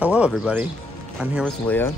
Hello, everybody. I'm here with Leah,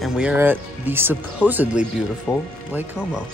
and we are at the supposedly beautiful Lake Como.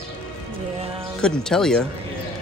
Yeah. Couldn't tell you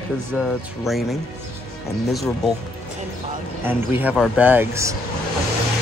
because uh, it's raining and miserable, And foggy. and we have our bags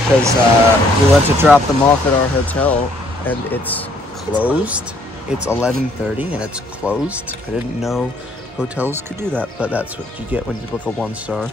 because uh, we went to drop them off at our hotel, and it's closed. It's 11:30 and it's closed. I didn't know hotels could do that, but that's what you get when you book a one star.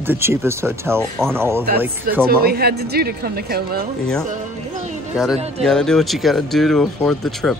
The cheapest hotel on all of That's, Lake that's Como. what we had to do to come to Como. Yeah. So, you know, you do what gotta you gotta do what you gotta do to afford the trip.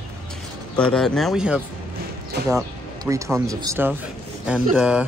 But uh, now we have about three tons of stuff, and uh,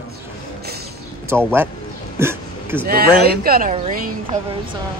it's all wet because of the rain. we've got our rain covers on.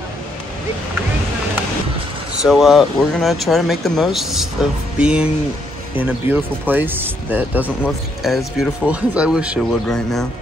So uh, we're gonna try to make the most of being in a beautiful place that doesn't look as beautiful as I wish it would right now.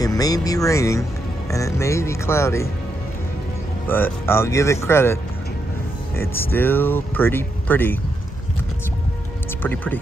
It may be raining and it may be cloudy, but I'll give it credit. It's still pretty pretty. It's, it's pretty pretty.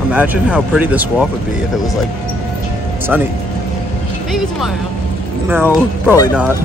Imagine how pretty this walk would be if it was like sunny. Maybe tomorrow. No, probably not.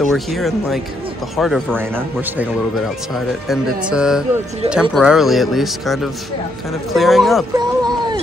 So we're here in like the heart of Varenna. We're staying a little bit outside it, and it's uh, temporarily at least kind of kind of clearing up.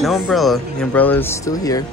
No umbrella. The umbrella is still here,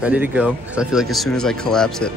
ready to go. Because I feel like as soon as I collapse it,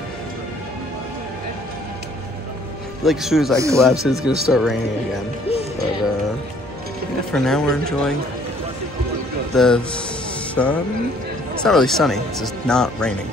like as soon as I collapse it, it's gonna start raining again. But uh, yeah, for now we're enjoying the sun. It's not really sunny. It's just not raining.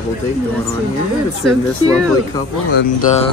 Double date going on here between so this cute. lovely couple and uh,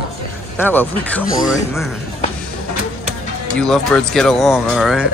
that lovely couple right there. You lovebirds get along, all right?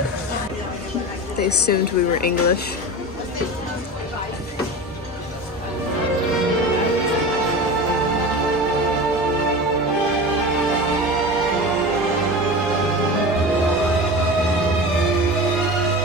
They assumed we were English.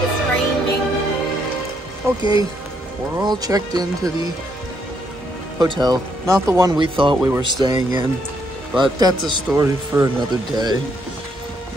It's raining. Okay, we're all checked into the hotel. Not the one we thought we were staying in, but that's a story for another day.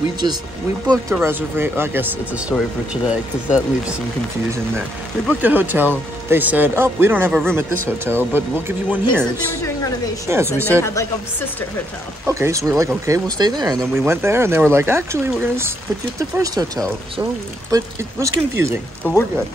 We just, we booked a reservation. I guess it's a story for today because that leaves some confusion there. We booked a hotel. They said, oh, we don't have a room at this hotel, but we'll give you one here. They said they were doing renovations. Yeah, so we said- had like a sister hotel. Okay, so we were like, okay, we'll stay there. And then we went there and they were like, actually, we're going to put you at the first hotel. So, but it was confusing, but we're good.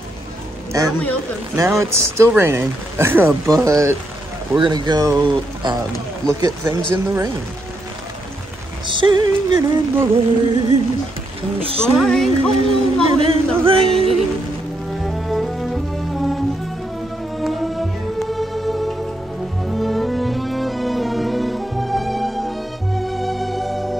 They're And now it's still raining, but we're to go um, look at things in the rain. Singing in the rain. Home in the rain.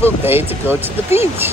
Beautiful day to go to the beach.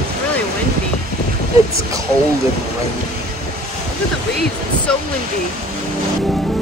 It's really windy. It's cold and rainy. Look at the waves. It's so windy.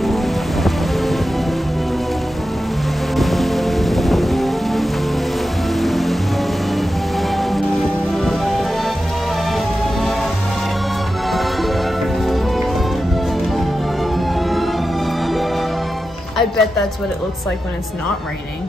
I bet that's what it looks like when it's not raining.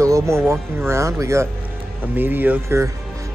after a little more walking around, we got a mediocre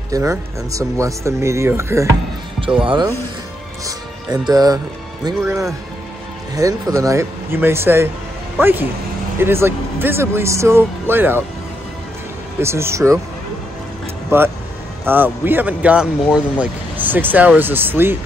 dinner and some less than mediocre gelato. And uh, I think we're gonna head in for the night. You may say, Mikey, it is like visibly still light out. This is true, but uh, we haven't gotten more than like six hours of sleep.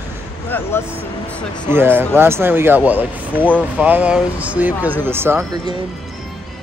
Got less than six. Yeah, last night we got what, like four or five hours of sleep because of the soccer game.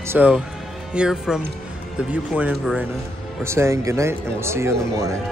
So, here from the viewpoint in Varenna, we're saying goodnight and we'll see you in the morning.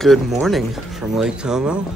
Good morning from Lake Como.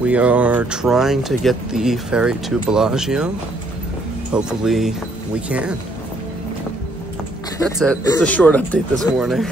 We are trying to get the ferry to Bellagio. Hopefully, we can. That's it. It's a short update this morning.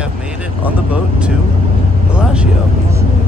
Have made it on the boat to Bellagio.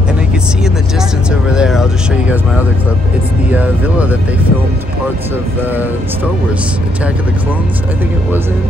And you can see in the distance over there, I'll just show you guys my other clip. It's the uh, villa that they filmed parts of uh, Star Wars Attack of the Clones, I think it was in.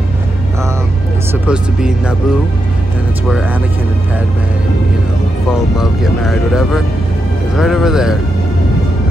Um, it's supposed to be Naboo, and it's where Anakin and Padme, you know, fall in love, get married, whatever. It's right over there.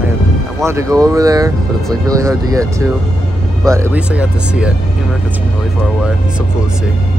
I, I wanted to go over there, but it's like really hard to get to. But at least I got to see it, even if it's from really far away. It's so cool to see.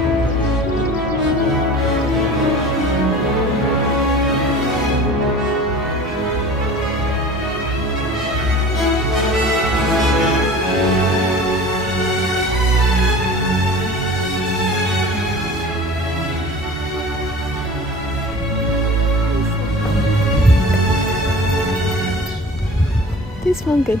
Smell good.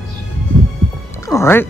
All right.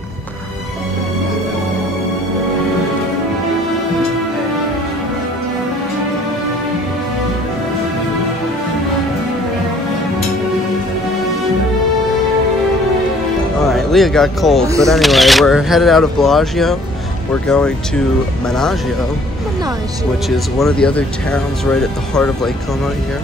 All right, Leah got cold, but anyway, we're headed out of Bellagio. We're going to Menaggio, Nice. which is one of the other towns right at the heart of Lake Como here.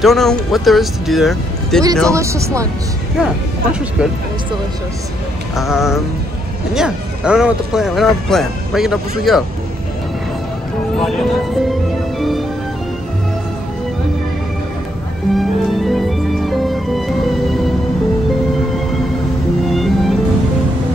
Don't know what there is to do there. We Didn't had a know. delicious lunch. Yeah, lunch was good. It was delicious. Um, and yeah, I don't know what the plan. We don't have a plan. Make it up as we go.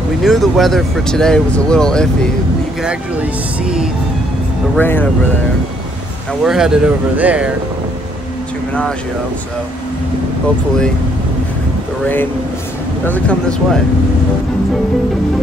We knew the weather for today was a little iffy. You can actually see the rain over there. And we're headed over there to Menaggio, so hopefully the rain doesn't come this way.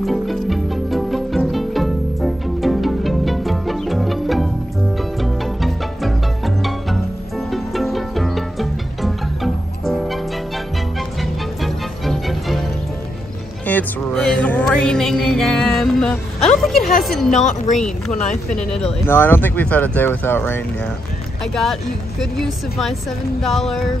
Raining. again. I don't think it hasn't not rained when I've been in Italy. No, I don't think we've had a day without rain yet. I got good use of my seven dollar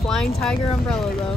flying tiger umbrella though.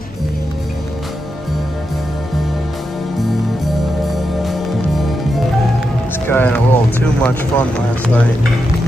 This guy had a little too much fun last night.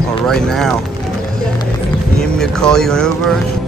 Or right now. You need me to call you an Uber?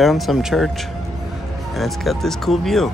Found some church and it's got this cool view.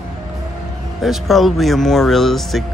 There's probably a more realistic,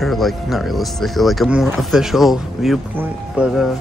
or like, not realistic, like a more official viewpoint, but uh,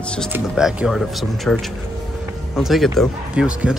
it's just in the backyard of some church. I'll take it though, view is good.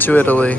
To Italy.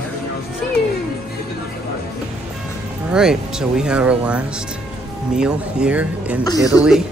Alright, so we had our last meal here in Italy.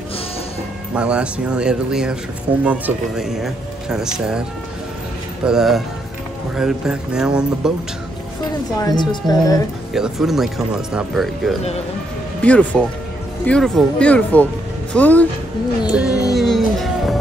My last meal in Italy after four months of living here. Kind of sad. But uh, we're headed back now on the boat. Food in Florence was better. Yeah, the food in Lake Como is not very good. No. Beautiful. Beautiful, beautiful. Food? Mm.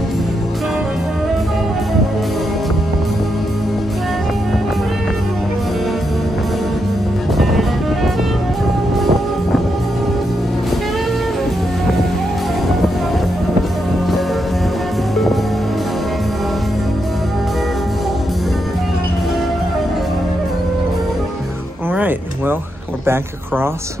Across,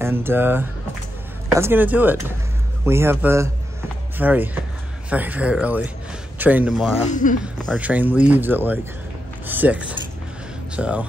and uh, that's gonna do it. We have a very, very, very early train tomorrow. Our train leaves at like six, so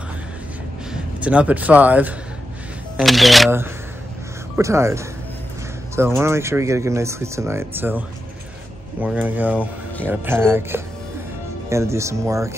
it's an up at five, and uh, we're tired. So I want to make sure we get a good night's sleep tonight. So we're gonna go. We gotta pack. Gotta do some work.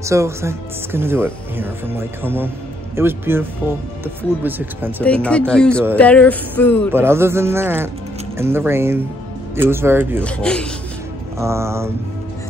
So that's gonna do it here from Lake Como. It was beautiful. The food was expensive They and not could that use good. better food. But other than that, and the rain, it was very beautiful. um,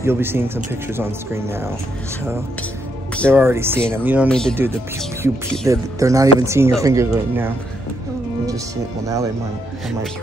you'll be seeing some pictures on screen now. So they're already seeing them. You don't need to do the pew pew pew. They're, they're not even seeing your fingers right now. I'm just seeing, well now they might. They might.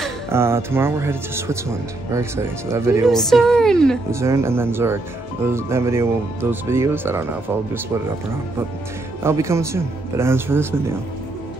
uh, tomorrow we're headed to Switzerland. Very exciting. So that video will be. Lucerne. Lucerne and then Zurich. Those that video, will, those videos. I don't know if I'll just split it up or not, but that'll be coming soon. But as for this video,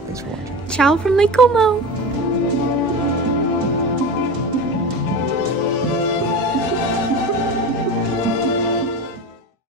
thanks for watching. Ciao from Lake Como.